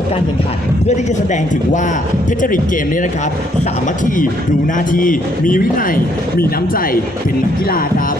มการแข่งขันเพื่อที่จะแสดงถึงว่าเพชรริกเกมนี้นะครับ สามัคคีรู้หน้าที่ มีวินัย มีน้ำใจเป็นนักกีฬาครับ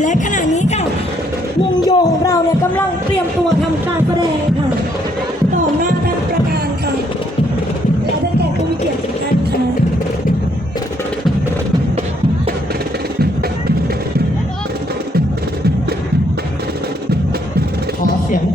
และขณะนี้ค่ะวงโยของเราเนี่ยกำลังเตรียมตัวทำการแสดงค่ะต่อหน้าทาง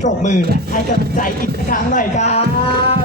ปรบมือและให้กำลังใจอีกครั้งหน่อยครับ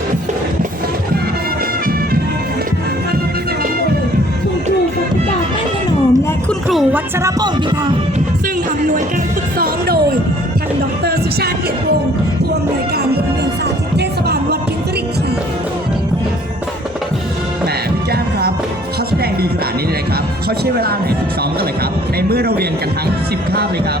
รียนกันทั้ง 10 คาบเลยครับ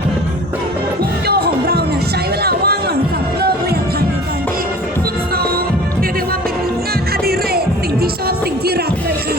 พวกโยของเราเนี่ยใช้เวลาว่างหลังจากเลิกเรียนทำในการที่ฝึกซ้อมเรียกได้ว่าเป็นงานอดิเรกสิ่งที่ชอบสิ่งที่รักเลยค่ะ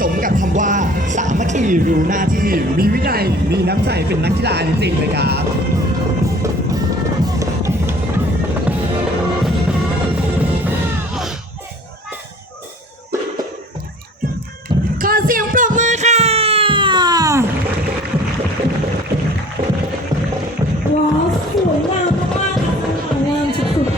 สมกับคำว่าสามัคคีรู้หน้าที่ มีวินัยมีน้ำใจเป็นนักกีฬาจริงๆเลยครับ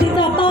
听到包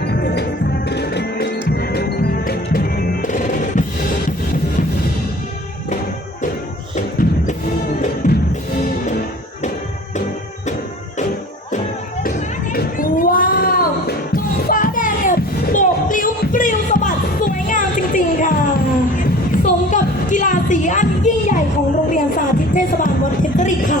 ติค่ะ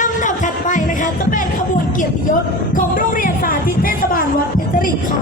ลำดับถัดไปนะคะ จะเป็นขบวนเกียรติยศของโรงเรียนสาธิตเทศบาลวัดเพชรริตค่ะ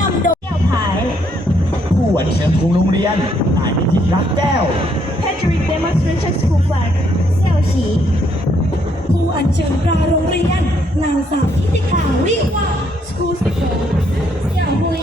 นำดยเแก้ยวผายผู้อัญเชิญครูโรงเรียนนายพิธิรักแก้ว Patrick Demonstration School Flag เซลชีผู้อัญเชิญปราโรงเรียนนางสาวพิธิขาวิวัฒ School s p e a k e เสี่ยวฮุย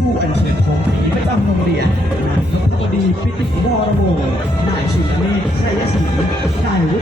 ผู้อัญเชิญของผีประจำโรงเรียนนางสาวดีพิธิวรวงศ์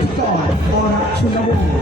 นายวุฒิกรวรชุนวงศ์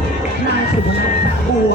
นายสุพนัทสะบัว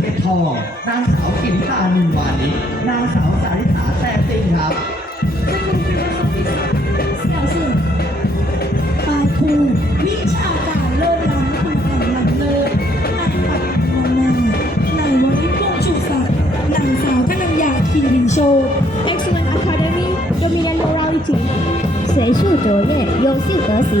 ซิ่วเอ๋สี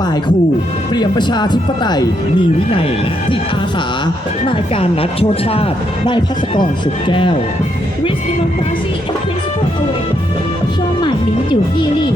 ป่ายคู่เปลี่ยนประชาธิปไตย มีวินัยจิตอาสานายการนัดโชชาตินายพัศกรสุขแก้ว Rich democracy and principle away ชว์หมายหลินจู่ยี่ลี่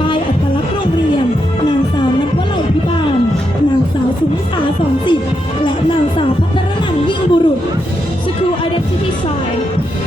ป้ายอัตลักษณ์โรงเรียน นางสาวนัทวลัยพิบาล นางสาวสุนิสาสองสิบและนางสาวพัฒนันยิ่งบุรุษ School identity sign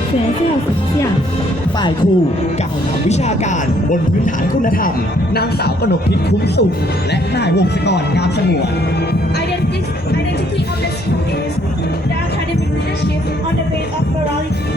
เสียเสียเสีย บายครูกับวิชาการบนพื้นฐานคุณธรรม นางสาวกนกพิษคุ้มสุข และนายวงศกรงามสมวน Identity, identity of the school is the academic leadership on the base of morality.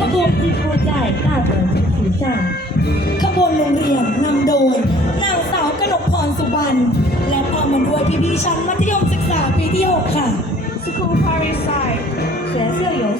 ขบวนจิตหัวใจตาเปิดสีจ่ขบวนโรงเรียนนำโดยนางสาวกนกพรสุวรรณและพตามมาด้วยพี่ๆชั้นมัธยมศึกษาปีที่ 6 ค่ะ School Parasite เสืออหยง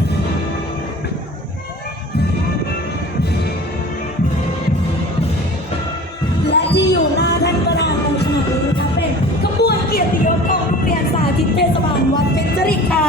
ธิตเทศบาลวัดเพชรจริตค่ะ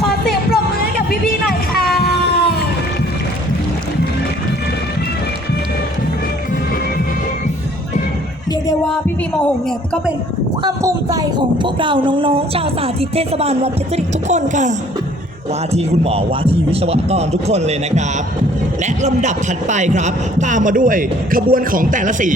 ขอเสียงปรบมือให้กับพี่ๆหน่อยค่ะเรียกได้ว่าพี่ๆมหกเนี่ยก็เป็นความภูมิใจของพวกเราน้องๆ ชาวสาธิตเทศบาลวัดเพชรจริตทุกคนค่ะ ว่าที่คุณหมอว่าที่วิศวกรทุกคนเลยนะครับ และลำดับถัดไปครับ ตามมาด้วยขบวนของแต่ละสี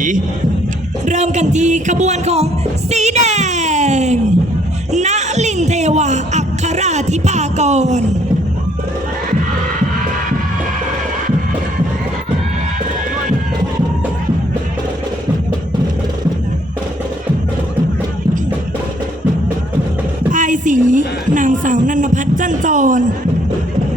เริ่มกันที่ขบวนของสีแดง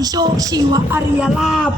สิโชคชีวอริยลาภ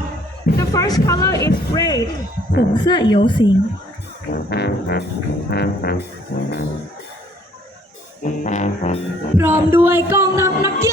The first color is gray ผมเสื้อเอียวสิง พร้อมด้วยกองนำนักกีฬา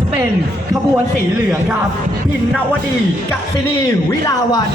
จะเป็นขบวนสีเหลืองครับ พินนวดีกัสินีวิลาวัน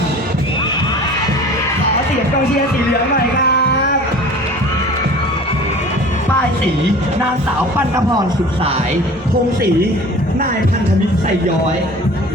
ขอเสียงกองเชียร์สีเหลืองหน่อยครับ ป้ายสีนางสาวปันตพรสุดสายธงสีนายพันธมิตรใส่ย้อย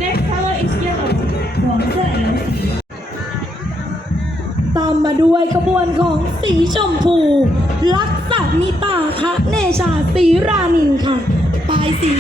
Next color is yellow ของเสื้อสีตามมาด้วยขบวนของสีชมพู ลักษณิตาคะเนชาสีรานินค่ะายสี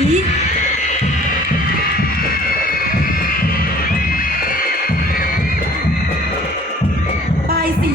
บายสี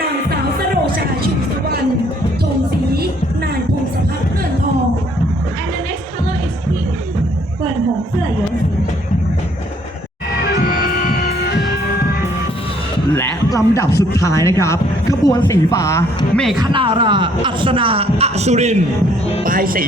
นางสาวสโรชาชุมสวรรณธงสีนายพงศพัฒกลื่อนทอง and the next color is pink เปิดหงเสื้อโย ลำดับสุดท้ายนะครับ ขบวนสีฟ้า เมฆนารา อัศนาอสุรินปลายสี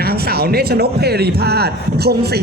นางสาวเนชนกเพรีพาสธงสี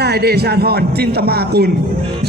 นายเดชาธรจินตมากุล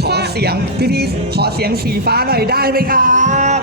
ขอเสียง พี่ๆขอเสียงสีฟ้าหน่อยได้ไหมครับ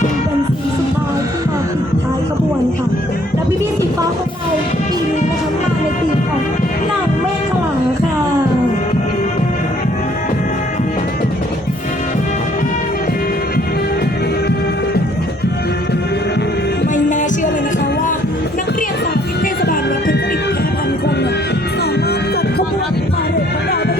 ซึ่งเป็นสีสุดท้ายที่มาปิดท้ายขบวนค่ะ และพี่ๆสีฟ้าของเรา